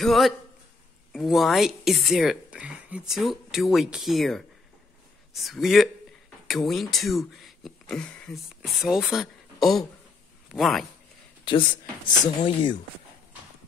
God, why is there two doing here? So we're going to sofa. Oh, why? Just saw you.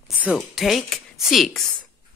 So take six.